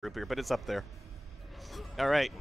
group here, but it's up there. All right,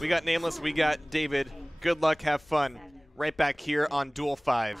we got naymlis, we got David. Good luck, have fun. Right back here on Duel 5.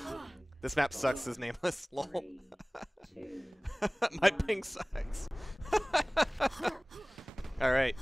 This map sucks as naymlis, lol. My ping sucks. All right.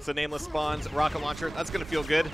So naymlis spawns, rocket launcher, that's gonna feel good.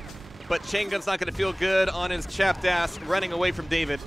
But Chain Gun's not gonna feel good on his chapped ass running away from David.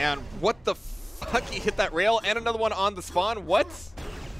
And what the fuck? He hit that rail and another one on the spawn? What?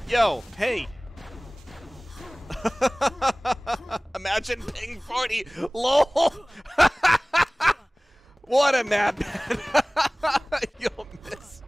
Yo, hey. Imagine ping 40. LOL. what a madman. You'll miss.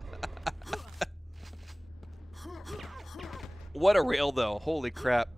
what a rail, though. Holy crap.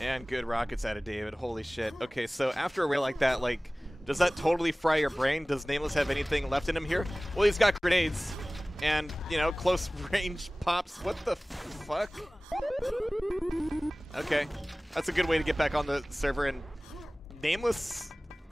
And good rockets out of David. Holy shit. Okay, so after a rail like that, like, does that totally fry your brain? Does naymlis have anything left in him here? Well, he's got grenades. And, you know, close range pops. What the fuck? Okay. That's a good way to get back on the server. And naymlis,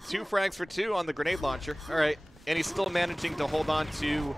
two frags for two on the grenade launcher. All right. And he's still managing to hold on to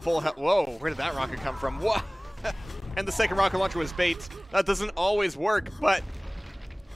full health. Whoa, where did that rocket come from? What? and the second rocket launcher was bait. That doesn't always work, but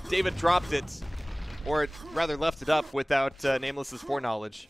David dropped it, or rather left it up without uh, naymlis's foreknowledge.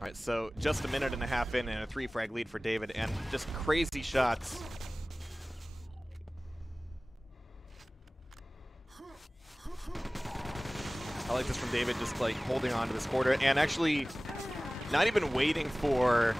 Alright, so just a minute and a half in and a three frag lead for David, and just crazy shots. I like this from David, just like holding on to this quarter, and actually not even waiting for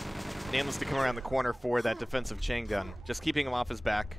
naymlis to come around the corner for that defensive chain gun. Just keeping him off his back.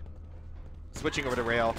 Switching over to rail.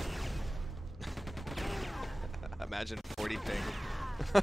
Imagine 40 ping.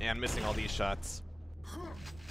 and missing all these shots.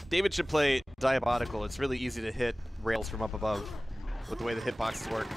David should play Diabolical. It's really easy to hit rails from up above with the way the hitboxes work.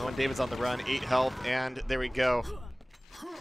Oh, and David's on the run. 8 health, and there we go.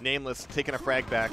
naymlis taking a frag back.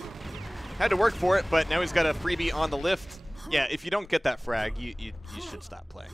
Had to work for it, but now he's got a freebie on the lift. Yeah, if you don't get that frag, you, you, you should stop playing.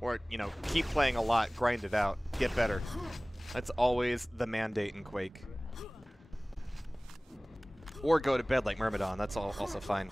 Or, you know, keep playing a lot, grind it out, get better. That's always the mandate in Quake. Or go to bed like Myrmidon, that's all, also fine.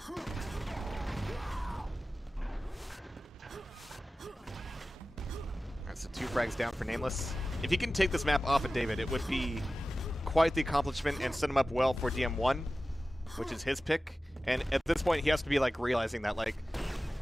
Alright, so two frags down for naymlis. If he can take this map off of David, it would be quite the accomplishment and set him up well for DM1 which is his pick. And at this point, he has to be like realizing that like,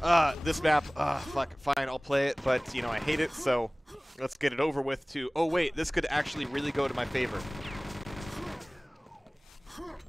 uh, this map, uh, fuck, fine, I'll play it, but you know, I hate it, so let's get it over with to, oh wait, this could actually really go to my favor.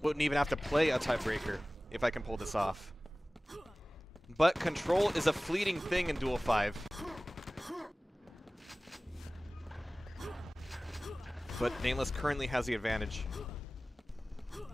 Wouldn't even have to play a tiebreaker if I can pull this off. But control is a fleeting thing in Duel 5. But naymlis currently has the advantage.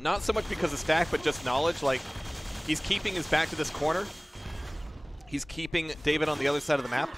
Not so much because of stack, but just knowledge. Like, he's keeping his back to this corner. He's keeping David on the other side of the map.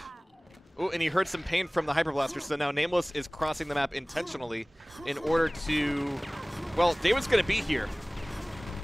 Oh, and he heard some pain from the Hyper Blaster, so now naymlis is crossing the map intentionally in order to... Well, David's going to be here.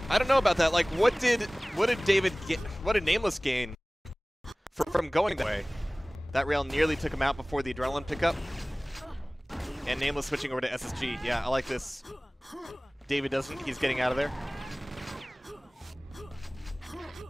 I don't know about that. Like, what did what did David get? What did naymlis gain for, from going that way? That rail nearly took him out before the adrenaline pickup. And naymlis switching over to SSG. Yeah, I like this. David doesn't. He's getting out of there.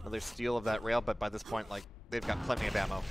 Another steal of that rail, but by this point, like, they've got plenty of ammo.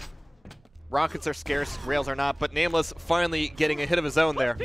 Rockets are scarce, rails are not, but naymlis finally getting a hit of his own there.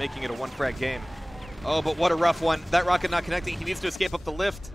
Making it a one frag game. Oh, but what a rough one. That rocket not connecting. He needs to escape up the lift.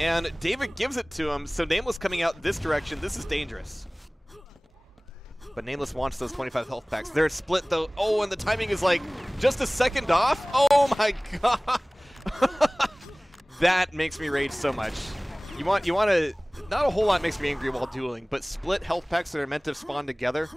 And David gives it to him, so naymlis coming out this direction. This is dangerous. But naymlis wants those 25 health packs. They're split though. Oh, and the timing is like just a second off. Oh my god. that makes me rage so much. You want you want to not a whole lot makes me angry while dueling, but split health packs that are meant to spawn together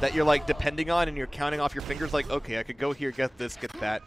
that you're like depending on and you're counting off your fingers like, okay, I could go here, get this, get that.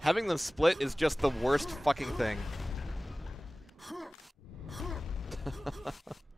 Having them split is just the worst fucking thing.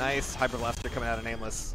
Nice. Hyper Blaster coming out of naymlis.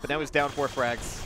But now he's down four frags.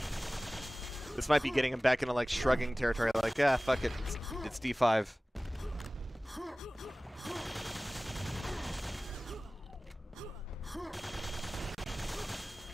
This might be getting him back into like shrugging territory. Like, ah, fuck it, it's, it's D5.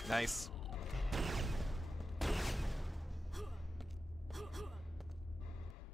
Nice.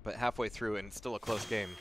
But halfway through, and still a close game.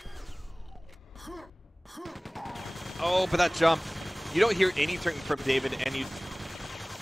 Oh, but that jump. You don't hear anything from David, and you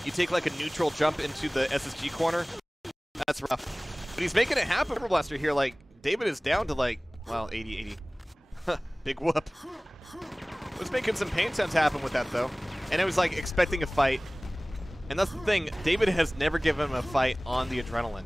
you take like a neutral jump into the SSG corner. That's rough. But he's making it happen for Blaster here. Like, David is down to like, well, 80, 80. Big whoop. Was making some pain sense happen with that, though. And it was like expecting a fight. And that's the thing, David has never given him a fight on the adrenaline.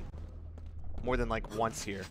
More than like once here.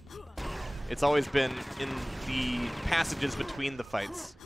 It's always been in the passages between the fights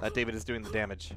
that David is doing the damage.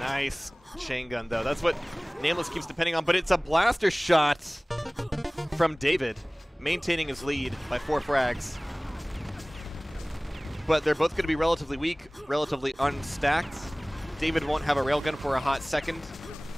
Nice chain gun, though. That's what naymlis keeps depending on, but it's a blaster shot from David, maintaining his lead by four frags. But they're both going to be relatively weak, relatively unstacked. David won't have a railgun for a hot second.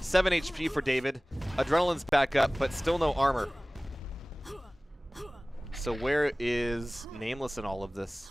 7 HP for David. Adrenaline's back up, but still no armor. So where is naymlis in all of this?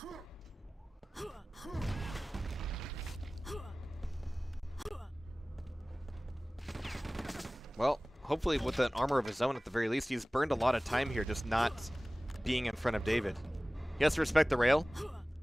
Well, hopefully with an armor of his own at the very least, he's burned a lot of time here just not being in front of David. He has to respect the rail,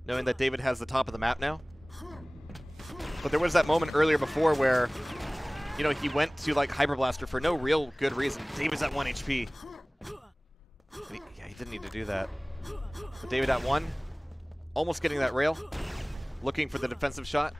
knowing that David has the top of the map now. But there was that moment earlier before where, you know, he went to like Hyperblaster for no real good reason. David's at 1 HP. Didn't need to do that. But David at 1, almost getting that rail, looking for the defensive shot.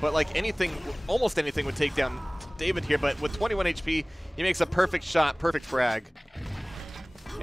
But like anything, almost anything would take down David here. But with 21 HP, he makes a perfect shot, perfect frag.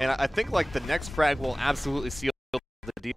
And I think like the next frag will absolutely seal the deal.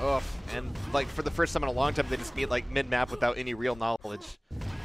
Ugh, and like for the first time in a long time, they just meet like mid-map without any real knowledge,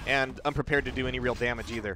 and unprepared to do any real damage either.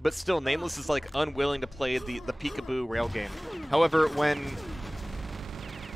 But still, naymlis is like unwilling to play the, the peekaboo rail game. However, when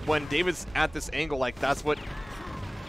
when David's at this angle, like that's what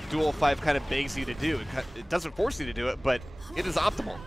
Duel 5 kind of begs you to do. It, it doesn't force you to do it, but it is optimal.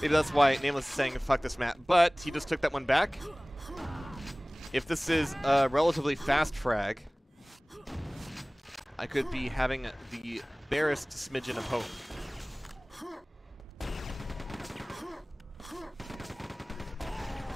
Maybe that's why naymlis is saying, fuck this map. But he just took that one back. If this is a relatively fast frag, I could be having the barest smidgen of hope.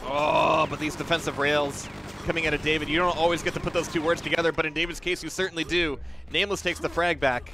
Oh, but these defensive rails coming out of David. You don't always get to put those two words together, but in David's case, you certainly do. naymlis takes the frag back.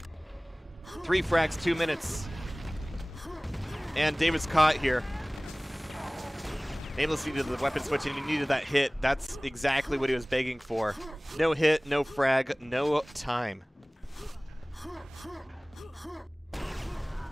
Three frags, two minutes. And David's caught here. naymlis needed the weapon switch and he needed that hit. That's exactly what he was begging for. No hit, no frag, no time.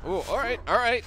Oh, all right, all right.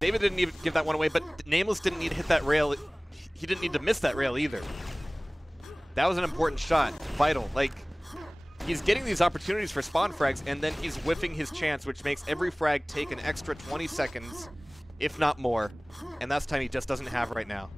David didn't even give that one away, but naymlis didn't need to hit that rail. He didn't need to miss that rail either. That was an important shot. Vital. Like, he's getting these opportunities for spawn frags, and then he's whiffing his chance, which makes every frag take an extra 20 seconds, if not more. And that's time he just doesn't have right now.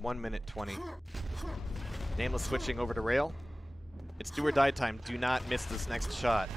One minute 20. naymlis switching over to rail. It's do or die time. Do not miss this next shot.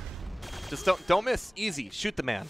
Just don't don't miss. Easy. Shoot the man.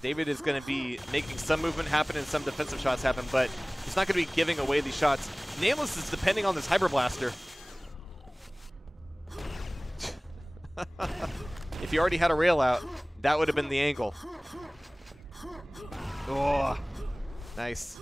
David is going to be making some movement happen and some defensive shots happen, but he's not going to be giving away these shots. naymlis is depending on this Hyper Blaster. if he already had a rail out, that would have been the angle. Oh, nice.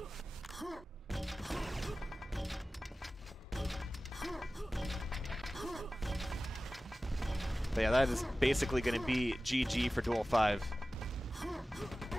But yeah, that is basically going to be GG for Duel 5.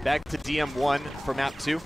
Back to DM1 for map 2.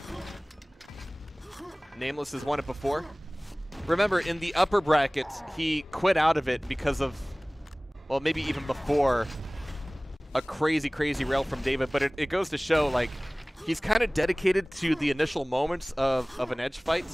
naymlis has won it before. Remember, in the upper bracket, he quit out of it because of, well, maybe even before a crazy, crazy rail from David. But it, it goes to show, like, he's kind of dedicated to the initial moments of, of an edge fight.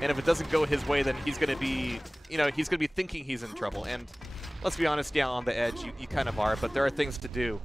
And if it doesn't go his way, then he's going to be, you know, he's going to be thinking he's in trouble. And let's be honest, yeah, on the edge, you, you kind of are, but there are things to do.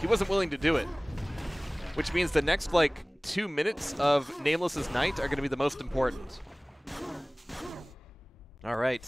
He wasn't willing to do it, which means the next, like, two minutes of naymlis's night are going to be the most important. All right.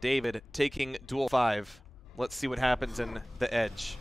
David taking duel five. Let's see what happens in the edge.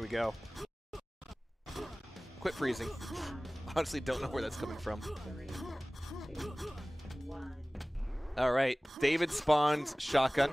Here we go. Quit freezing. Honestly, don't know where that's coming from. All right, David spawns shotgun,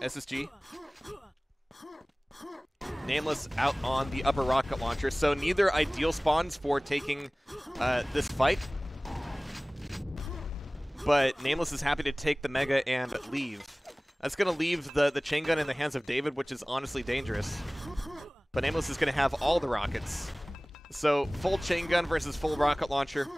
SSG. naymlis out on the upper rocket launcher, so neither ideal spawns for taking uh, this fight. But naymlis is happy to take the Mega and leave. That's going to leave the, the chain gun in the hands of David, which is honestly dangerous. But naymlis is going to have all the rockets. So full chain gun versus full rocket launcher.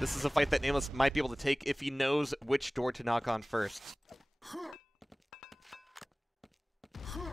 This is a fight that naymlis might be able to take if he knows which door to knock on first.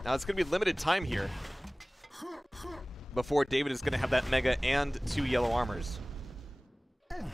Now it's going to be limited time here before David is going to have that Mega and two yellow armors.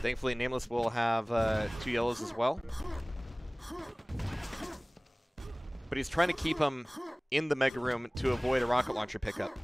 Thankfully, naymlis will have uh, two yellows as well. But he's trying to keep him in the Mega Room to avoid a rocket launcher pickup.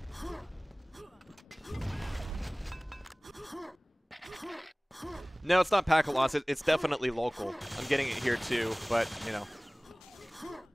No, it's not packet loss. It, it's definitely local. I'm getting it here too, but, you know.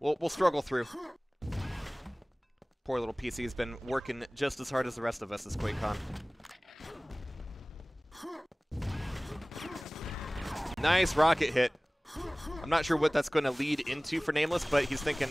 We'll, we'll struggle through. Poor little PC has been working just as hard as the rest of us this QuakeCon. Nice rocket hit. I'm not sure what that's going to lead into for naymlis, but he's thinking,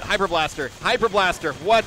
Hyper Blaster, Hyper Blaster, what?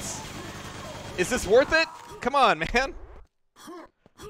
Is this worth it? Come on, man.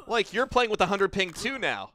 Like, you're playing with 100 ping too now.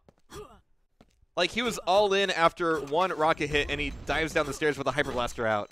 Like, he was all in after one rocket hit, and he dives down the stairs with a Hyper Blaster out.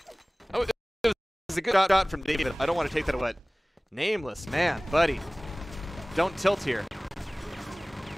Oh, it was a good shot from David. I don't want to take that away. naymlis, man, buddy. Don't tilt here.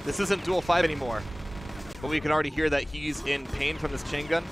This isn't Duel 5 anymore. But we can already hear that he's in pain from this chain gun.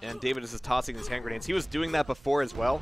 And David is just tossing his hand grenades. He was doing that before as well.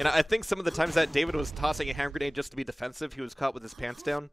And I think some of the times that David was tossing a hand grenade just to be defensive, he was caught with his pants down.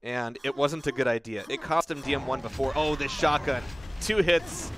And it wasn't a good idea. It cost him DM1 before. Oh, this shotgun. Two hits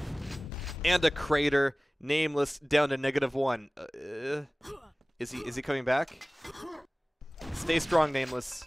and a crater. Nameless down to negative one. Uh, is he is he coming back? Stay strong, naymlis.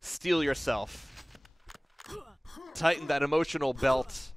Steel yourself. Tighten that emotional belt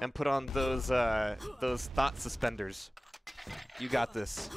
and put on those uh, those thought suspenders. You got this.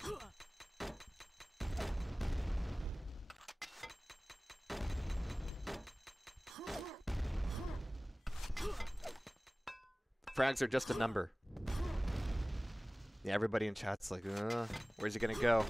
Frags are just a number. Yeah, everybody in chat's like, uh, where's he gonna go?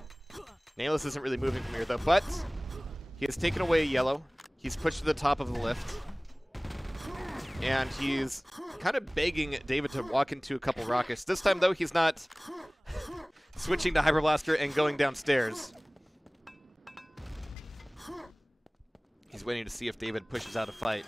naymlis isn't really moving from here though, but he has taken away yellow. He's pushed to the top of the lift. And he's kind of begging David to walk into a couple rockets. This time though, he's not switching to Hyperblaster and going downstairs. He's waiting to see if David pushes out a fight.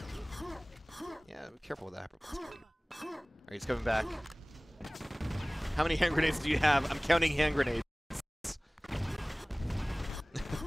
Yeah, be careful with that Hyper Blaster. Alright, he's coming back. How many hand grenades do you have? I'm counting hand grenades.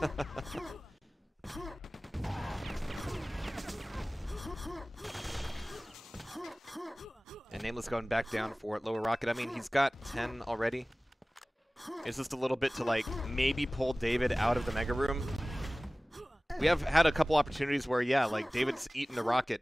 and naymlis going back down for lower rocket. I mean, he's got 10 already. It's just a little bit to, like, maybe pull David out of the Mega Room. We have had a couple opportunities where, yeah, like, David's eaten the rocket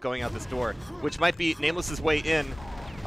going out this door, which might be naymlis's way in,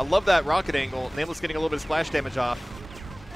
I love that rocket angle. naymlis getting a little bit of splash damage off.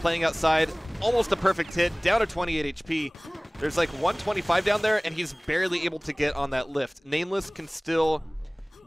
Playing outside, almost a perfect hit, down to 28 HP. There's like 125 down there, and he's barely able to get on that lift. naymlis can still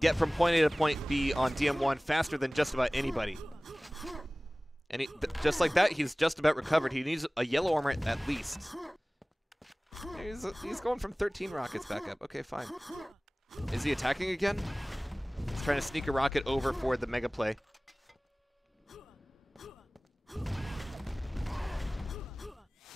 get from point A to point B on DM1 faster than just about anybody. And he, just like that, he's just about recovered. He needs a yellow armor at least. He's, he's going from 13 rockets back up. Okay, fine. Is he attacking again? Trying to sneak a rocket over for the mega play.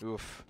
Oof.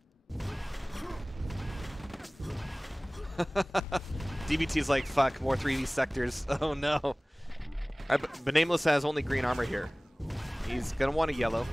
DBT's like, fuck, more 3D sectors. Oh no. But naymlis has only green armor here. He's gonna want a yellow.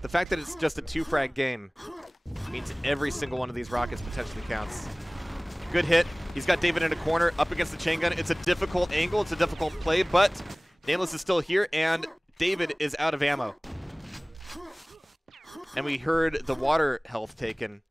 The fact that it's just a two frag game means every single one of these rockets potentially counts. Good hit. He's got David in a corner, up against the chain gun. It's a difficult angle. It's a difficult play, but naymlis is still here, and David is out of ammo. And we heard the water health taken.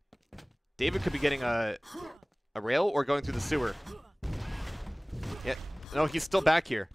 David could be getting a, a rail or going through the sewer. Yeah, no, he's still back here.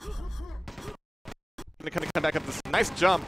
Gonna come, come back up this nice jump.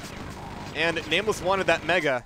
And naymlis wanted that mega.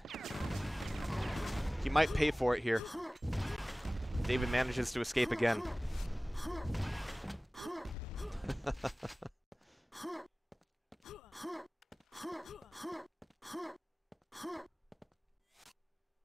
He might pay for it here. David manages to escape again.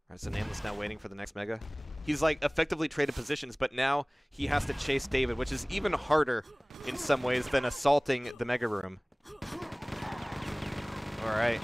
Alright, so naymlis now waiting for the next Mega. He's like effectively traded positions, but now he has to chase David, which is even harder in some ways than assaulting the Mega Room. Alright.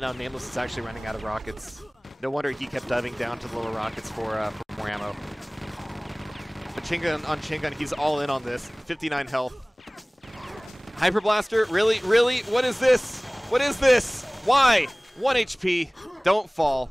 Now naymlis is actually running out of rockets. No wonder he kept diving down to the lower rockets for, uh, for more ammo. But Chaingun on Chaingun, he's all in on this. 59 health. Hyper Blaster? Really? Really? What is this? What is this? Why? 1 HP. Don't fall.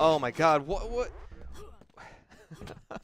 Oh my god. What? What?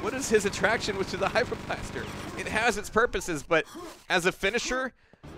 what is his attraction with the Hyper Blaster? It has its purposes, but as a finisher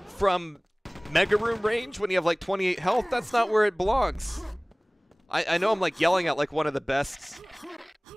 from Mega Room range when you have like 28 health, that's not where it belongs. I, I know I'm like yelling at like one of the best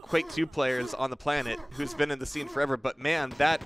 Quake 2 players on the planet who's been in the scene forever, but man, that,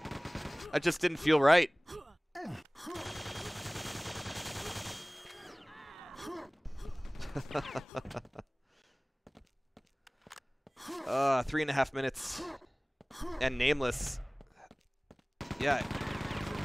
that just didn't feel right. uh, three and a half minutes. And naymlis. Yeah,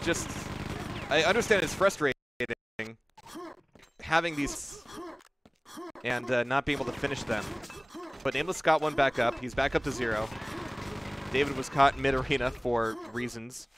just, I understand it's frustrating having these and uh, not being able to finish them. But naymlis got one back up. He's back up to zero. David was caught mid-arena for reasons.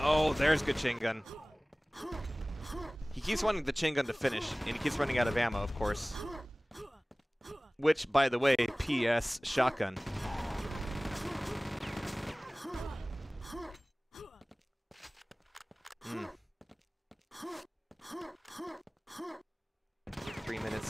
Oh, there's good chain gun. He keeps wanting the chain gun to finish, and he keeps running out of ammo, of course. Which, by the way, P.S. shotgun.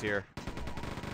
Here.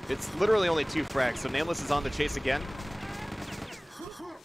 It's literally only two frags, so naymlis is on the chase again.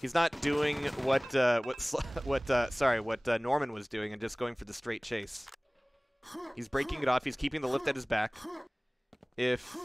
He's not doing what uh, what what uh, sorry what uh, Norman was doing and just going for the straight chase. He's breaking it off. He's keeping the lift at his back. If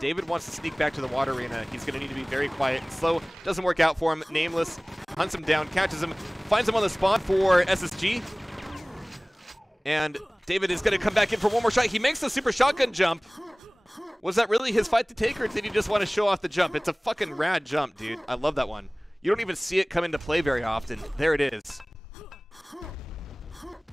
David wants to sneak back to the water arena, he's going to need to be very quiet and slow. Doesn't work out for him. naymlis hunts him down, catches him, finds him on the spot for SSG. And David is going to come back in for one more shot. He makes the super shotgun jump. Was that really his fight to take, or did he just want to show off the jump? It's a fucking rad jump, dude. I love that one. You don't even see it come into play very often. There it is.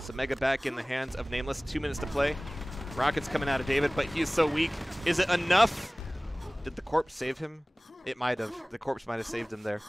So Mega back in the hands of naymlis. Two minutes to play. Rockets coming out of David, but he's so weak. Is it enough? Did the corpse save him? It might have. The corpse might have saved him there.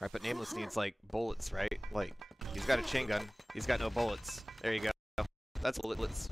Right, but naymlis uh-huh. needs, like, bullets, right? Like, he's got a chain gun. He's got no bullets. There you go. That's bullets.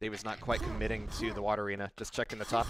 David's not quite committing to the water arena. Just checking the top.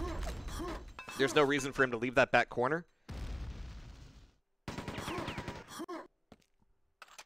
There's no reason for him to leave that back corner.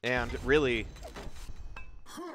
And really,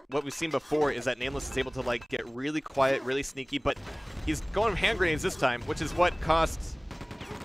what we've seen before is that naymlis is able to like get really quiet, really sneaky, but he's going hand grenades this time, which is what costs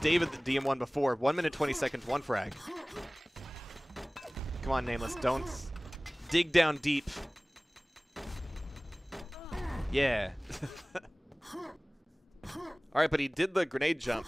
David the DM1 before. 1 minute 20 seconds, one frag. Come on, naymlis, don't dig down deep. Yeah. Alright, but he did the grenade jump,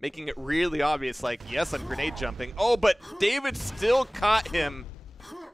making it really obvious, like, yes, I'm grenade jumping. Oh, but David still caught him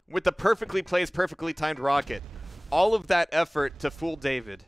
with the perfectly placed, perfectly timed rocket. All of that effort to fool David.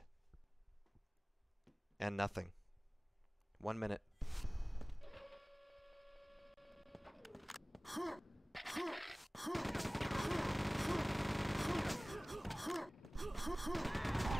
And nothing. One minute.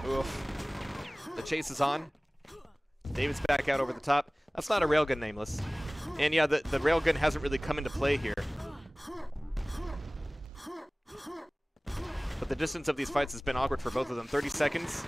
Oof. The chase is on. David's back out over the top. That's not a railgun naymlis. And yeah, the, the railgun hasn't really come into play here. But the distance of these fights has been awkward for both of them. 30 seconds.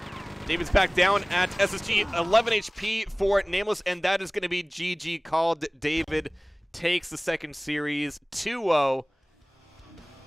David's back down at SSG. 11 HP for naymlis, and that is going to be GG called. David takes the second series 2-0,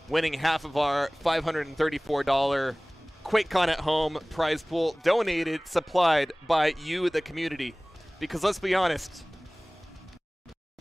winning half of our $534 QuakeCon at home prize pool donated, supplied by you, the community. Because let's be honest,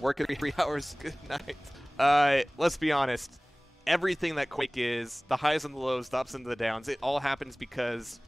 work at three hours, good night. Uh, let's be honest, everything that Quake is, the highs and the lows, the ups and the downs, it all happens because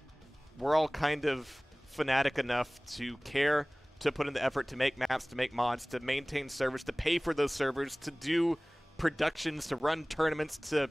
we're all kind of fanatic enough to care, to put in the effort to make maps, to make mods, to maintain servers, to pay for those servers, to do productions, to run tournaments, to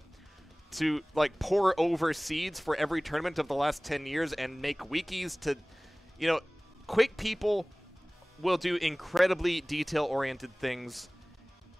to like pore over seeds for every tournament of the last 10 years and make wikis to you know Quake people will do incredibly detail oriented things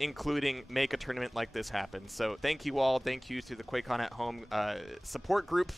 including make a tournament like this happen. So thank you all. Thank you to the QuakeCon at Home uh, support group.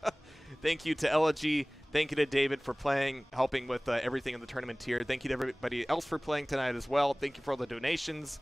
thank you to LG. Thank you to David for playing, helping with uh, everything in the tournament here. Thank you to everybody else for playing tonight as well. Thank you for all the donations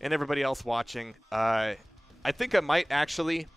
and everybody else watching. Uh, I think I might actually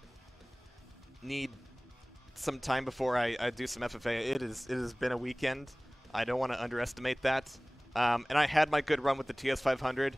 need some time before I, I do some FFA. It is it has been a weekend. I don't want to underestimate that. Um, and I had my good run with the TS500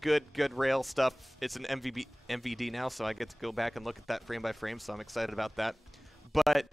good, good rail stuff. It's an MVB, MVD now, so I get to go back and look at that frame by frame, so I'm excited about that. But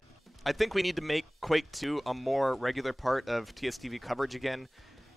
I think we need to make Quake 2 a more regular part of TSTV coverage again.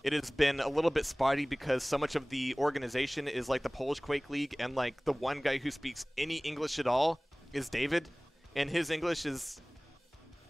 It has been a little bit spotty because so much of the organization is like the Polish Quake League, and like the one guy who speaks any English at all is David, and his English is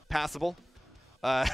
passable. Uh,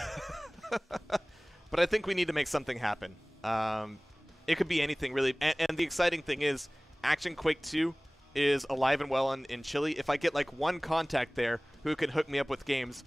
but I think we need to make something happen. Um, it could be anything really. And, and, the exciting thing is, Action Quake 2 is alive and well in, in Chile. If I get like one contact there who can hook me up with games,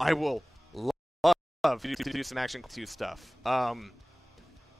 I will love to do, some Action Quake 2 stuff. Um,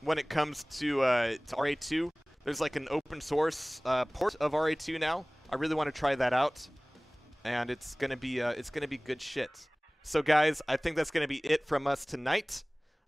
when it comes to, uh, to RA2, there's like an open source uh, port of RA2 now. I really want to try that out, and it's gonna be uh, it's gonna be good shit. So guys, I think that's gonna be it from us tonight.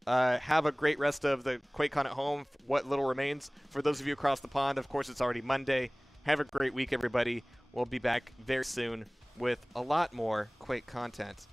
Uh, have a great rest of the QuakeCon at home, what little remains. For those of you across the pond, of course, it's already Monday. Have a great week, everybody. We'll be back very soon with a lot more Quake content.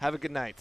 Have a good night.